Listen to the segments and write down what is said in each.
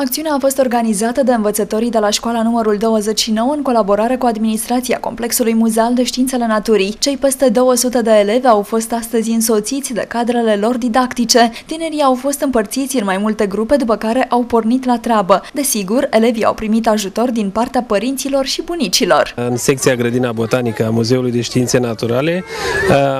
Acțiunea a fost organizată de învățătorii de la școala numărul 29 în colaborare cu administrația Complexului Muzeal de Științele Naturii. Cei peste 200 de elevi au fost astăzi însoțiți de cadrele lor didactice. Tinerii au fost împărțiți în mai multe grupe, după care au pornit la treabă. Desigur, elevii au primit ajutor din partea părinților și bunicilor. În secția Grădina Botanică a Muzeului de Științe Naturale,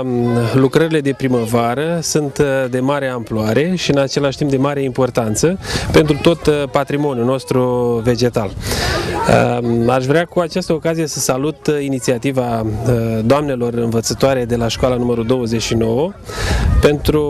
um, lucrările de primăvară sunt uh, de mare amploare și în același timp de mare importanță pentru tot uh, patrimoniul nostru vegetal. Ehm, aș vrea cu această ocazie să salut uh, inițiativa uh, doamnelor învățătoare de la școala numărul 29 pentru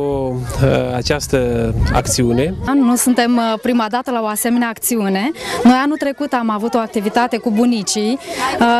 uh, această acțiune. Nu suntem prima dată la o asemenea acțiune. Noi anul trecut am avut o activitate cu bunicii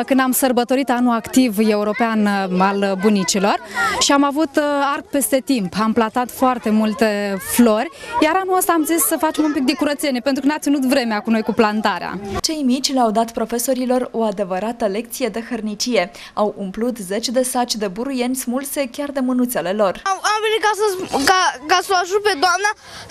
când am sărbătorit anul activ european al bunicilor și am avut arc peste timp. Am platat foarte multe flori, iar anul ăsta am zis să facem un pic de curățenie pentru că n-a ținut vremea cu noi cu plantarea. Cei mici le-au dat profesorilor o adevărată lecție de hărnicie. Au umplut zeci de saci de buruieni smulse chiar de mânuțele lor. Am, am venit ca să, ca, ca să o ajut pe doamna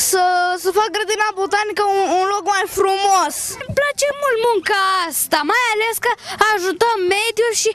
să, să fac grădina botanică un, un loc mai frumos. Îmi place mult munca asta, mai ales că ajutăm mediul și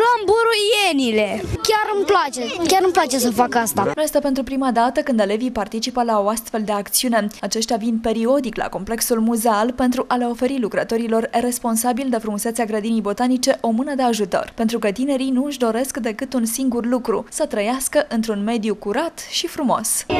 luăm buruienile. Chiar îmi place, chiar îmi place să fac asta. Nu este pentru prima dată când elevii participă la o astfel de acțiune. Aceștia vin periodic la complexul muzeal pentru a le oferi lucrătorilor responsabili de frumusețea grădinii botanice o mână de ajutor, pentru că tinerii nu își doresc decât un singur lucru, să trăiască într-un mediu curat și frumos. Ia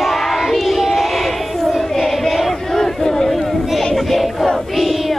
bine, sute de fluturi, de copii.